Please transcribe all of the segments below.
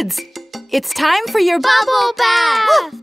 Kids, it's time for your bubble bath.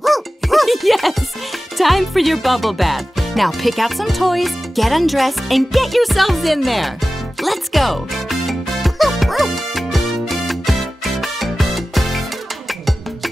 yes, time for your bubble bath. Now pick out some toys, get undressed, and get yourselves in there. Let's go.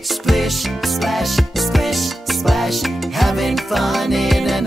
Splish, splash, splish, splash, having fun in a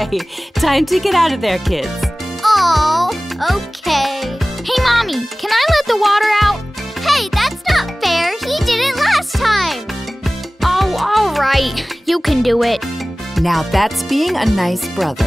Okay, time to get out of there, kids. Oh, okay. Hey, Mommy, can I let the water out? Hey, that's not fair. He did it last time. Oh, all right. You can do it. Now that's being a nice brother.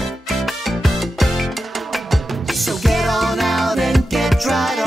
So get on out and get dried off.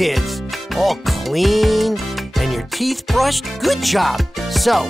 Kids! All clean and your teeth brushed. Good job! So,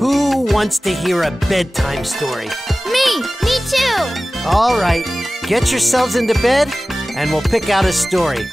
who wants to hear a bedtime story? Me, me too. All right, get yourselves into bed and we'll pick out a story.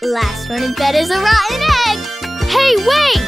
Last one in bed is a rotten egg. Hey, wait!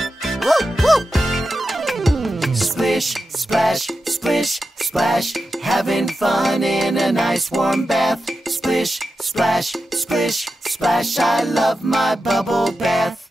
Splish, splash, splish, splash. Having fun in a nice warm bath. Splish, splash, splish, splash. I love my bubble bath.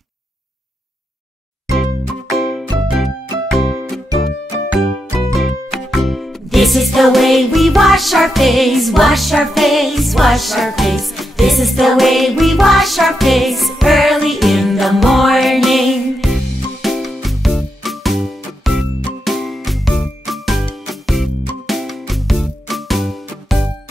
This is the way we wash our face, wash our face, wash our face. This is the way we wash our face early in the morning.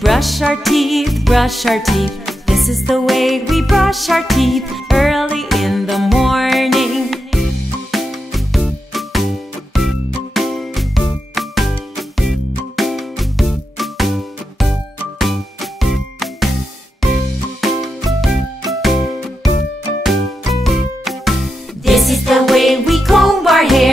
Brush our teeth, brush our teeth. This is the way we brush our teeth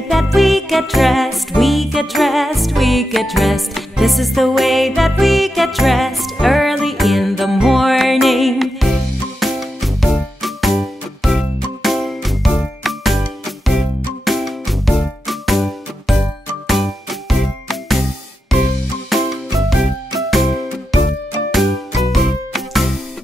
that we get dressed, we get dressed, we get dressed. This is the way that we get dressed early in the morning.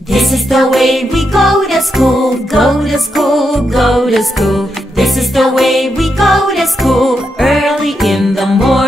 This is the way we go to school, go to school, go to school. This is the way we go to school early in the morning.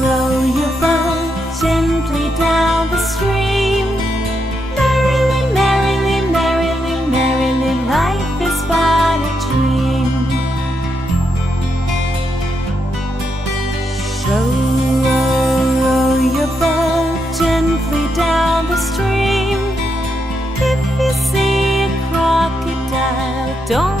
Don't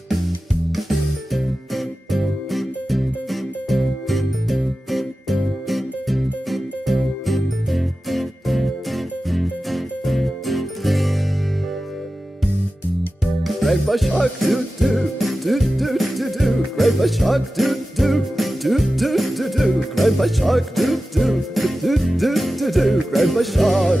shark doo doo doo doo doo doo Grandpa shark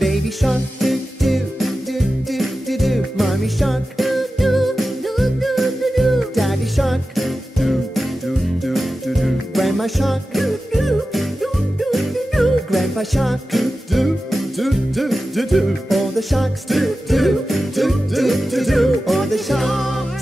Baby shark doo doo doo doo doo doo Mommy shark Doo doo doo doo doo doo. Daddy shark doo doo doo doo doo doo Grandma shark Doo doo doo doo doo doo. Grandpa shark doo doo doo doo doo doo All the sharks doo doo doo doo doo doo All the sharks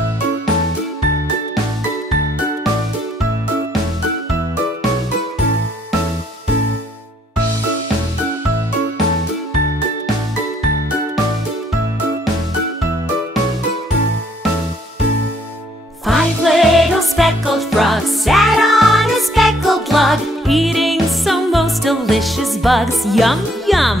eating some most delicious bugs. Yum, yum.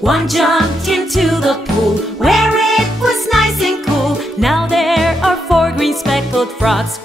One jumped into the pool where it was nice and cool. Now there are four green speckled frogs.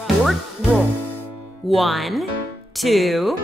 One, two,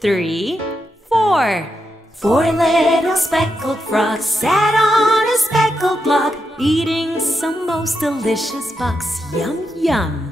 three, four. Four little speckled frogs sat on a speckled log, eating some most delicious bugs. Yum, yum.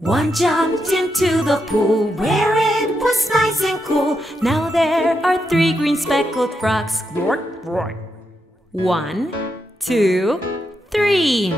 One jumped into the pool where it was nice and cool. Now there are three green speckled frogs. One, two, three.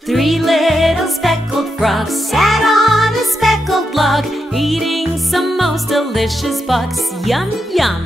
Three little speckled frogs sat on a speckled log, eating some most delicious bugs. Yum, yum.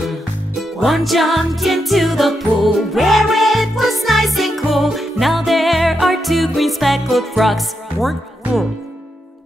One jumped into the pool where it was nice and cool. Now there are two green speckled frogs.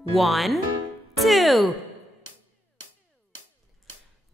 One, two.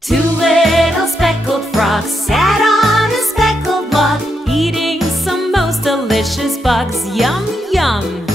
Two little speckled frogs sat on a speckled log, eating some most delicious bugs. Yum, yum.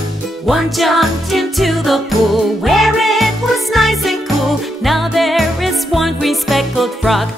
One jumped into the pool where it was nice and cool. Now there is one green speckled frog.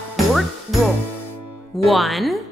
One.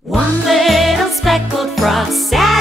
One little speckled frog sat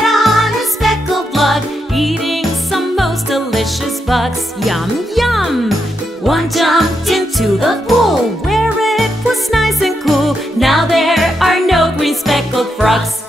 eating some most delicious bugs. Yum, yum! One jumped into the pool where it was nice and cool. Now there are no green speckled frogs.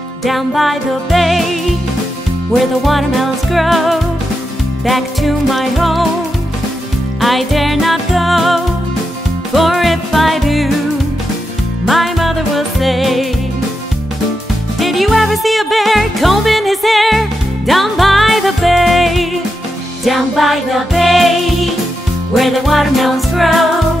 Where the watermelons grow,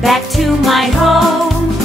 back to my home.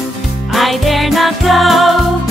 I dare not go.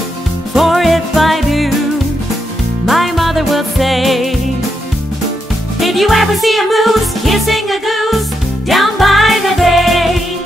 For if I do, my mother will say, Did you ever see a moose kissing a goose down by the bay?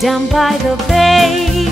Down by the bay,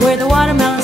where the watermelons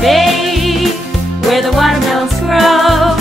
bay, where the watermelons grow,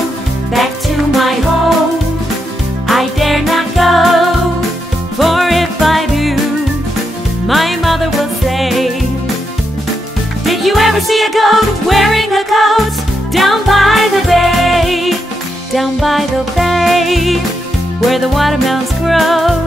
back to my home. I dare not go, for if I do, my mother will say, Did you ever see a goat wearing a coat down by the bay? Down by the bay, where the watermelons grow,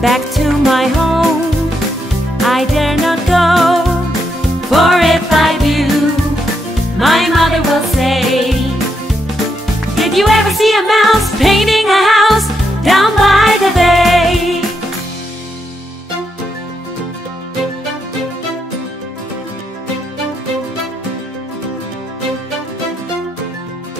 back to my home.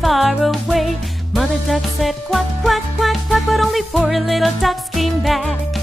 Far away. Mother duck said quack, quack, quack, quack, but only four little ducks came back.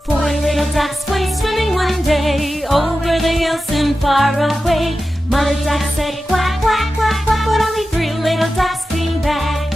Four little ducks went swimming one day over the hills and far away. Mother duck said quack, quack, quack, quack, but only three little ducks came back.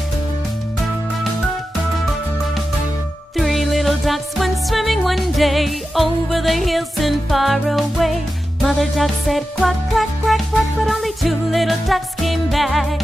Three little ducks went swimming one day over the hills and far away. Mother duck said quack, quack, quack, little ducks came back.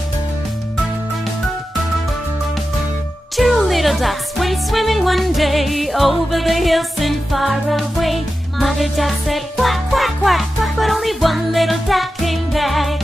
Two little ducks went swimming one day over the hills and far away. Mother duck said quack, quack, quack, quack, but only one little duck came back.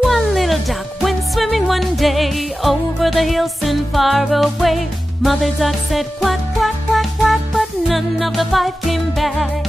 One little duck went swimming one day over the hills and far away. Mother duck said quack, quack, quack, quack, but none of the five came back.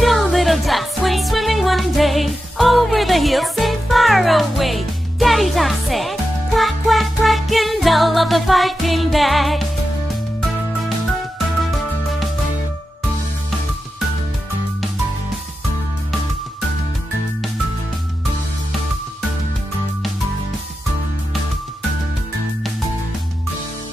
No little ducks went swimming one day over the hills and far away. Daddy duck said quack, quack, quack, and all of the five came back.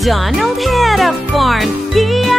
Old MacDonald had a farm, E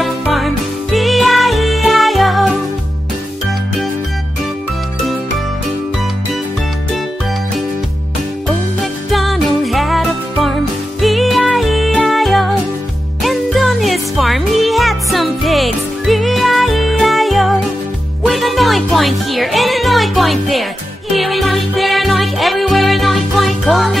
oink here and an oink oink there. Here an oink, there an oink, everywhere an oink oink. Calling